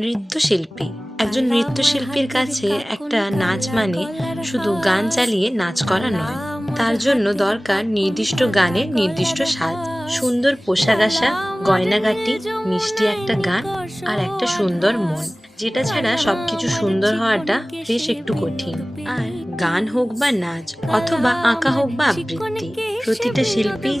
নৃত্যশিল্পী। একজন নৃত্যশিল্পীর কাছে একটা নাচ মানে শুধু গান চালিয়ে নাচ করা নয়। তার জন্য দরকার নির্দিষ্ট গানের নির্দিষ্ট স্বাদ। সুন্দর পোশাক আশা গয়নাগাটি, মিষ্টি একটা গান আর একটা সুন্দর মন। যেটা ছাড়া সবকিছু সুন্দর হওয়াটা বেশ একটু কঠিন। আর গান হোক বা নাচ, অথবা আঁকা হোক বা আবৃত্তি, প্রতিটা শিল্পীই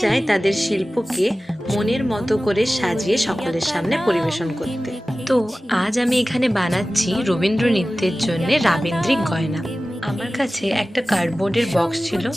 চায় তাদের শিল্পকে মনের মতো করে সাজিয়ে সকলের সামনে পরিবেশন করতে। তো আজ আমি এখানে বানাচ্ছি রবীন্দ্র নৃত্যের জন্য রাবীন্দ্রিক গয়না। আমার কাছে একটা কার্ডবোর্ডের বক্স ছিল।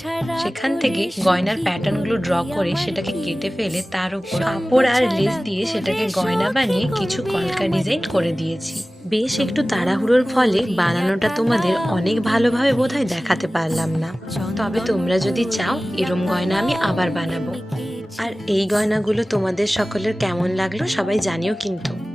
সেখান থেকে গয়নার প্যাটার্নগুলো ড্র করে সেটাকে কেটে ফেলে তার উপর কাপড় আর লেস দিয়ে সেটাকে গয়না বানিয়ে কিছু কলকা ডিজাইন করে দিয়েছি। বেশ একটু তাড়াহুড়োর ফলে বানানোটা তোমাদের অনেক ভালোভাবে বোধহয় দেখাতে পারলাম না। তবে তোমরা যদি চাও, এরম গয়না আমি আবার বানাবো। আর এই গয়নাগুলো তোমাদের সকলের কেমন লাগল সবাই জানিও কিন্তু।